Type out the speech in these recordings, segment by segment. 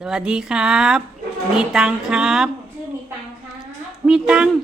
สวัสดีครับ มีตังค์ครับ ชื่อมีตังค์ครับ มีตังค์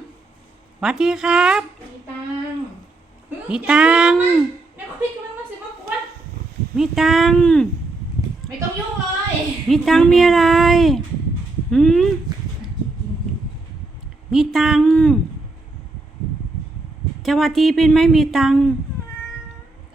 สวัสดีครับ มีตังค์มีตังค์แม่คุยกันมาสิมากวนมีตังค์ไม่ต้องยุ่งเลย มีตังค์มีอะไรหืมมีตังค์สวัสดีเป็นไหมมีตังค์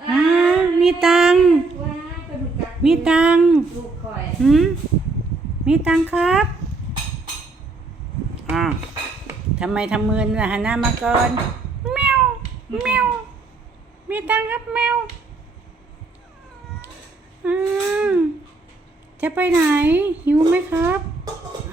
อ่ามีตังค์ว้าเป็นกักมีตังค์ลูกคอยหืม มีตังค์ครับอ้าวทำไมทำมือน่ะหันหน้ามาก่อนแมวแมวมีตังค์ครับแมวอืมจะไปไหน หิวไหมครับ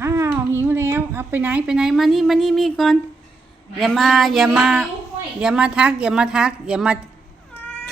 อ้าวหิวแล้ว เอาไปไหนไปไหนมานี่มานี่มีก่อน อย่ามาอย่ามา อย่ามาทัก อย่ามาทัก อย่ามา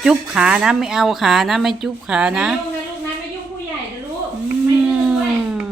จุ๊บขานะ ไม่เอาขานะ ไม่จุ๊บขานะเร็ว